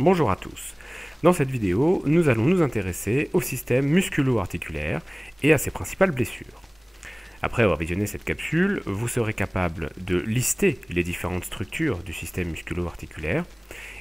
Bonjour à tous. Dans cette vidéo, nous allons nous intéresser au système musculo-articulaire et à ses principales blessures. Après avoir visionné cette capsule, vous serez capable de lister les différentes structures du système musculo-articulaire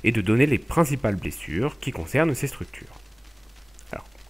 et de donner les principales blessures qui concernent ces structures.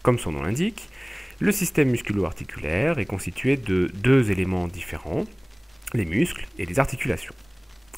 Comme son nom l'indique, le système musculo-articulaire est constitué de deux éléments différents, les muscles et les articulations.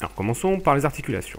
Alors commençons par les articulations.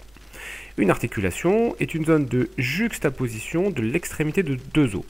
Une articulation est une zone de juxtaposition de l'extrémité de deux os.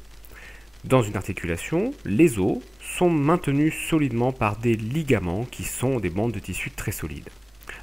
Dans une articulation, les os sont maintenus solidement par des ligaments qui sont des bandes de tissu très solides.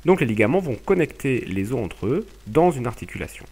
Donc les ligaments vont connecter les os entre eux dans une articulation.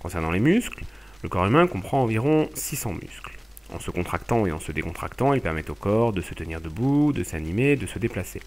Concernant les muscles, le corps humain comprend environ 600 muscles. En se contractant et en se décontractant, ils permettent au corps de se tenir debout, de s'animer, de se déplacer.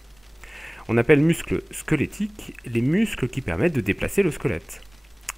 On appelle muscles squelettiques les muscles qui permettent de déplacer le squelette.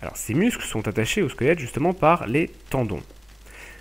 Alors ces muscles sont attachés au squelette justement par les tendons.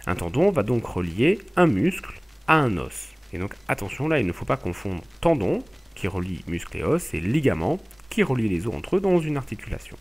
Un tendon va donc relier un muscle à un os. Et donc attention là, il ne faut pas confondre tendon qui relie muscle et os et ligament qui relie les os entre eux dans une articulation.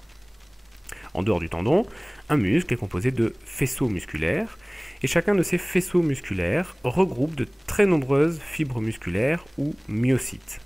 En dehors du tendon, un muscle est composé de faisceaux musculaires et chacun de ces faisceaux musculaires regroupe de très nombreuses fibres musculaires ou myocytes.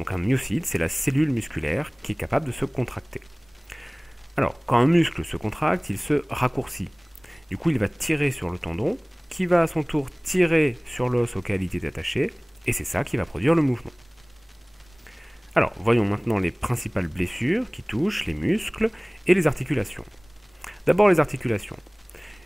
Donc un myocyte, c'est la cellule musculaire qui est capable de se contracter. Alors, quand un muscle se contracte, il se raccourcit. Du coup, il va tirer sur le tendon, qui va à son tour tirer sur l'os auquel il est attaché, et c'est ça qui va produire le mouvement. Alors, voyons maintenant les principales blessures qui touchent les muscles et les articulations. D'abord les articulations.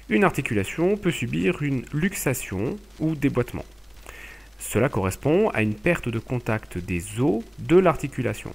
Une articulation peut subir une luxation ou déboîtement. Cela correspond à une perte de contact des os de l'articulation.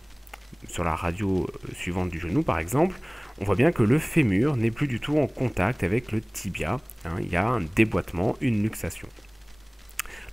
Sur la radio euh, suivante du genou, par exemple, on voit bien que le fémur n'est plus du tout en contact avec le tibia. Hein. il y a un déboîtement, une luxation.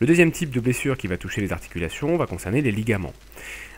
Le deuxième type de blessure qui va toucher les articulations va concerner les ligaments.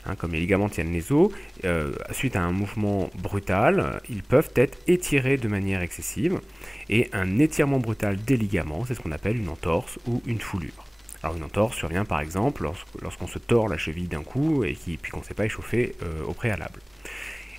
Hein, comme les ligaments tiennent les os, euh, suite à un mouvement brutal, ils peuvent être étirés de manière excessive. Et un étirement brutal des ligaments, c'est ce qu'on appelle une entorse ou une foulure. Alors une entorse survient par exemple lorsqu'on se tord la cheville d'un coup et puis qu'on ne s'est pas échauffé euh, au préalable.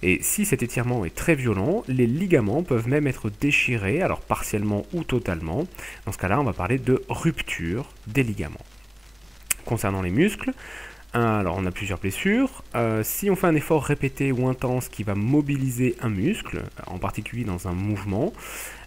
Et si cet étirement est très violent, les ligaments peuvent même être déchirés, alors partiellement ou totalement. Dans ce cas-là, on va parler de rupture des ligaments. Concernant les muscles, alors on a plusieurs blessures. Euh, si on fait un effort répété ou intense qui va mobiliser un muscle, en particulier dans un mouvement,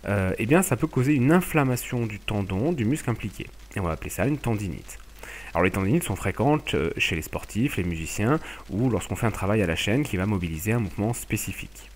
euh, eh bien ça peut causer une inflammation du tendon, du muscle impliqué. Et on va appeler ça une tendinite. Alors les tendinites sont fréquentes euh, chez les sportifs, les musiciens, ou lorsqu'on fait un travail à la chaîne qui va mobiliser un mouvement spécifique.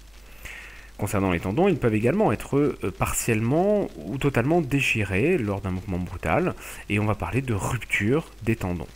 Concernant les tendons, ils peuvent également être partiellement ou totalement déchirés lors d'un mouvement brutal, et on va parler de rupture des tendons.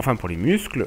Enfin, pour les muscles,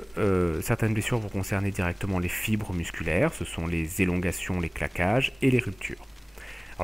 certaines blessures vont concerner directement les fibres musculaires, ce sont les élongations, les claquages et les ruptures.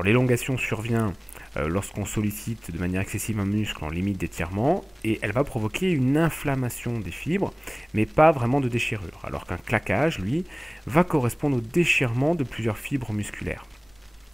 L'élongation survient euh, lorsqu'on sollicite de manière excessive un muscle en limite d'étirement et elle va provoquer une inflammation des fibres mais pas vraiment de déchirure alors qu'un claquage lui va correspondre au déchirement de plusieurs fibres musculaires.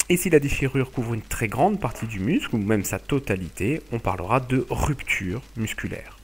Et si la déchirure couvre une très grande partie du muscle ou même sa totalité, on parlera de rupture musculaire.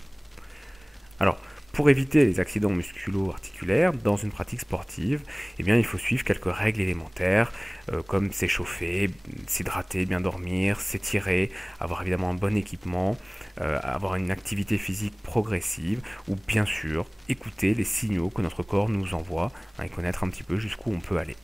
Pour éviter les accidents musculo-articulaires dans une pratique sportive, eh bien, il faut suivre quelques règles élémentaires euh, comme s'échauffer, s'hydrater, bien dormir, s'étirer, avoir évidemment un bon équipement, euh, avoir une activité physique progressive ou bien sûr écouter les signaux que notre corps nous envoie hein, et connaître un petit peu jusqu'où on peut aller.